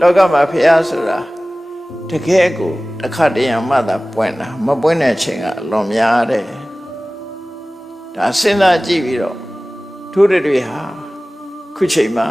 လောကမှာဖះဆိုတာတကယ်ကိုတစ်ခါတည်းရမှသာပွင့်တာမပွင့်တဲ့အချိန်ကအလွန်များတယ်ဒါစဉ်းစားကြည့်ပြီးတော့သူတို့တွေဟာခုချိန်မှာ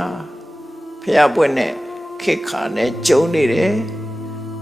ဖះပွင့်တဲ့ခေတ်ခါနဲ့ကြုံနေတယ်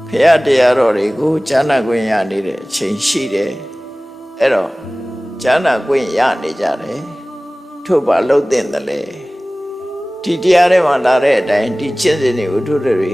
ဖះတရားတော်တွေကိုဈာနာခွင့်ရနေတဲ့အချိန်ရှိတယ်အဲ့တော့ဈာနာခွင့်ရနေကြတယ်ထို့ပါလှုပ်တဲ့တယ်လေ ဒီတရားထဲမှာလာတဲ့အတိုင်းဒီကျင့်စဉ်တွေကိုတို့တွေ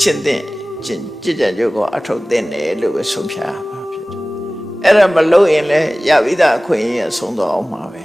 ကျင့်တဲ့ကျင့်ကြည်ကြံကြုတ်ကိုအထုတ်တဲ့တယ်လို့ပဲဆုံးဖြတ်ရမှာဖြစ်တယ်အဲ့ဒါမလုပ်ရင်လည်းရပြီးသားအခွင့်အရေးဆုံးတော့အောင်မှာပဲ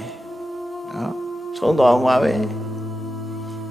နော်ဆုံးတော့အောင်မှာပဲ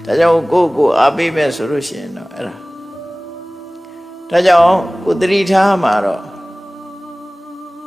ဒါကြောင့်ကိုယ့်ကိုယ်အားပေးမယ်ဆိုလို့ရှိရင်တော့အဲ့ဒါဒါကြောင့်ကိုယ်တတိထားမှာတော့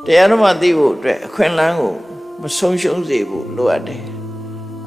တရားတော်မှသိဖို့အတွက်အခွင့်အလမ်းကိုမဆုံးရှုံးစေဖို့လိုအပ်တယ်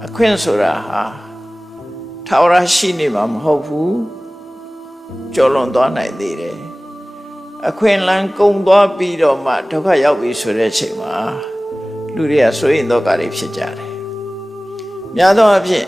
အခွင့်ဆိုတာဟာ ထာဝရရှိနေမှာမဟုတ်ဘူးကျော်လွန်သွားနိုင်သေးတယ်အခွင့်အလမ်းကုံသွားပြီးတော့မှဒုက္ခရောက်ပြီဆိုတဲ့အချိန်မှာလူတွေကဆိုရင်တော့ကတွေဖြစ်ကြတယ်များသောအားဖြင့်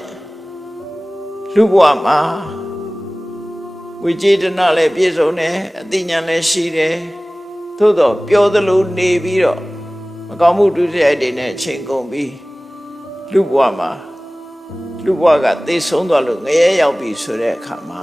လူဘဝမှာဝိចេတနာလည်းပြည့်စုံတယ်အသိဉာဏ်လည်းရှိတယ်သို့တော့ပြောသလိုနေပြီးတော့မကောင်းမှုဒုစရိုက်တွေနဲ့အချိန်ကုန်ပြီးလူဘဝမှာ လူဘဝကသိဆုံးသွားလို့ငရဲရောက်ပြီဆိုတဲ့အခါမှာ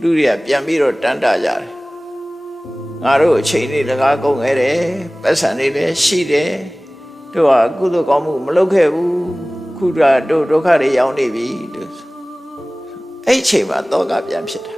လူတွေကပြန်ပြီးတော့တန်းတကြတယ်ငါတို့အချိန်လေးတကားကုန်ခဲ့တယ်ပတ်စံတွေလည်းရှိတယ်တို့ဟာကုသိုလ်ကောင်းမှုမလုပ်ခဲ့ဘူးခုတည်းတို့ဒုက္ခတွေရောက်နေပြီတို့အဲ့ဒီအချိန်မှာတောကပြန်ဖြစ်တာ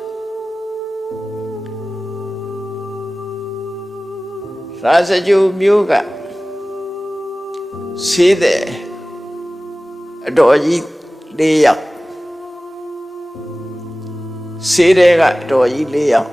ရာဇဂျူမျိုးကဆေးတဲ့အတော်ကြီး ၄ယောက်ဆေးတဲ့ကအတော်ကြီး၄ယောက်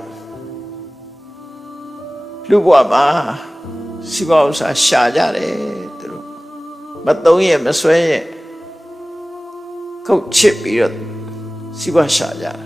လူဘဝမှာစီပါဥစ္စာရှာကြတယ်သူတို့မသုံးရမဆွဲရခုတ်ချစ်ပြီးတော့စီပါရှာကြတယ်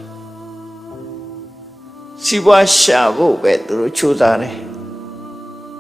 စီပါရှာဖို့ပဲသူတို့ချိုးစားတယ်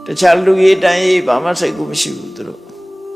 တခြားလူရေးတန်းရေးဘာမှစိတ်ကူးမရှိဘူးသူတို့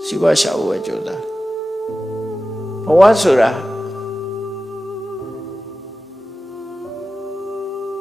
စီပါရှာဖို့ပဲကြိုးစား ဘဝဆိုတာ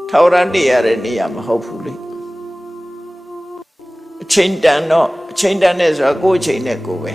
ထာဝရနေရတဲ့နေရာမဟုတ်ဘူးလေအချိန်တန်တော့အချိန်တန်နဲ့ဆိုတာကိုယ့်အချိန်နဲ့ကိုယ်ပဲ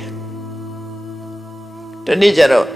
ဒီနေ့ကျတော့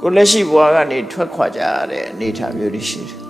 ကိုယ်လက်ရှိဘဝကနေထွက်ခွာကြရတဲ့အနေအထားမျိုးတွေရှိတယ်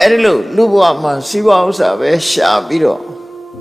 အဲ့ဒီလိုလူဘဝမှာစီးပွားဥစ္စာပဲရှာပြီးတော့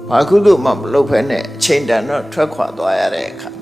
ဘာကုသို့မှမလုပ်ဖဲနဲ့အချိန်တန်တော့ထွက်ခွာသွားရတဲ့အခါမှာ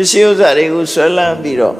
ပစ္စည်းဥစ္စာတွေကိုဆွဲလန်းပြီးတော့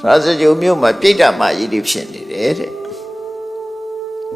သာစကြိုမြို့မှာပြိတ္တမကြီးတွေဖြစ်နေတယ်တဲ့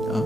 နော်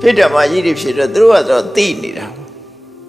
ပြိတ္တမကြီးတွေဖြစ်တော့သူတို့ကတော့သိနေတာ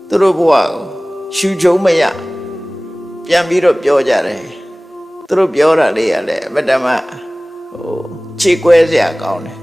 သူတို့ဘဝကိုရှူချုံမရပြန်ပြီးတော့ပြောကြတယ်သူတို့ပြောတာလေးရလဲအမတမဟိုခြေကွဲစရာကောင်းတယ်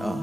နော်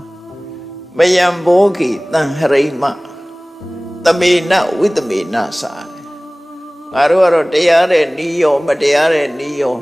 မယံဘောဂီတန်ဟရိမတမေနဝိတမေနစာတယ် ငါတို့ကတော့တရားတဲ့နီးရောမတရားတဲ့နီးရော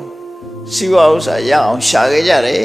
စီဝဥစ္စာရအောင်ရှာခဲ့ကြတယ်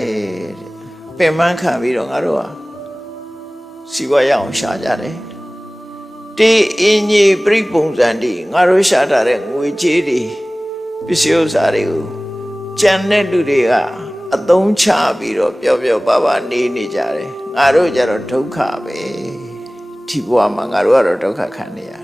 တဲ့ပင်ပန်းခံပြီးတော့ငါတို့ဟာစီဝရအောင်ရှာကြတယ်တေအင်းကြီးပြိပုံစံဒီငါတို့ရှာထားတဲ့ငွေကြေးတွေပစ္စည်းဥစ္စာတွေကိုကြံတဲ့လူတွေကအသုံးချပြီးတော့ပျော်ပျော်ပါပါနေနေကြတယ်ငါတို့ကြတော့ဒုက္ခပဲဒီဘဝမှာငါတို့ကတော့ဒုက္ခခံနေရတယ်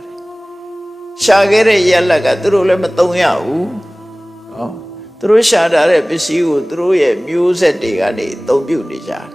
ရှာခဲ့တဲ့ရက်လက်ကသူတို့လည်းမသုံးရဘူးဟောသူတို့ရှာထားတဲ့ပစ္စည်းကိုသူတို့ရဲ့မျိုးဆက်တွေကနေအသုံးပြုနေကြတယ်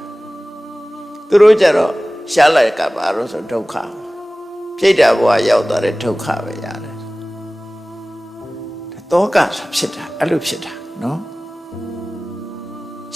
သူတို့ကြတော့ရှားလိုက်ကပါတော့ဆိုဒုက္ခပြိတ္တာဘဝရောက်သွားတဲ့ဒုက္ခပဲရတယ်တောကဆိုဖြစ်တာအဲ့လိုဖြစ်တာနော်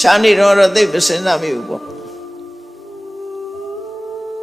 ရှားနေတော့တော့သိပ်မစင်စားမိဘူးပေါ့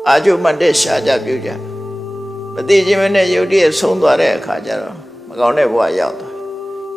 အာကျုံမတဲ့ရှားကြပြုကြ မသိခြင်းမနဲ့ယုတ်တည်းဆုံးသွားတဲ့အခါကျတော့မကောင်းတဲ့ဘဝရောက်သွား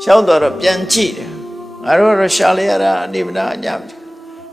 ရှောင်းသွားတော့ပြန်ကြည့်တယ်ငါတို့တော့ရှားလိုက်ရတာအနေမနာအညာ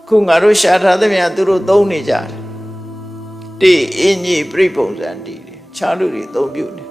ခုငါတို့ရှားထားသမျှသူတို့သုံးနေကြတယ်တိအင်းကြီးပြိပုံစံတည်တယ်ခြားလူတွေသုံးပြုတယ်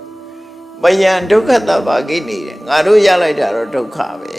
မယံဒုက္ခတဘာကိနေတယ်ငါတို့ရလိုက်တာတော့ဒုက္ခပဲ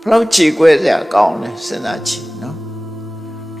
ဘလောက်ခြေကွဲစရာကောင်းလဲစဉ်းစားကြည့်နော်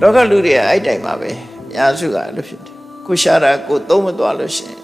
လောကလူတွေအဲ့တိုင်မှာပဲအများစုကအဲ့လိုဖြစ်တယ် ကိုရှားတာကိုသုံးမသွားလို့ရှိရင်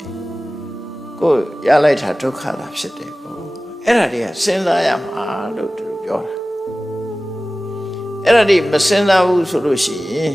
ကိုရလိုက်တာဒုက္ခလာဖြစ်တယ်ကိုအဲ့ဒါတွေကစဉ်းစားရမှာလို့သူပြောတာအဲ့ဒါဒီမစင်စားဘူးဆိုလို့ရှိရင်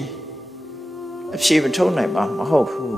အဖြေမထုတ်နိုင်ပါမဟုတ်ဘူး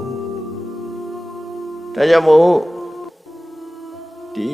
ဒါကြောင့်မို့ဒီ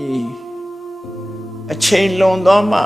အချိန်လွန်သွားမှ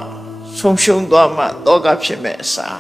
ဆုံးရှုံးသွားမှတောကဖြစ်မဲ့အစား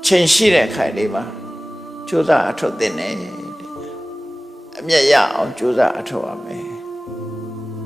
အချိန်ရှိတဲ့ခိုင်လေးမှာ ကြိုးစားအထုတ်တင်တယ်တဲ့အမျက်ရအောင်ကြိုးစားအထုတ်ရမယ်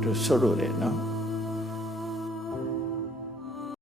သူဆိုလို့တယ်နော်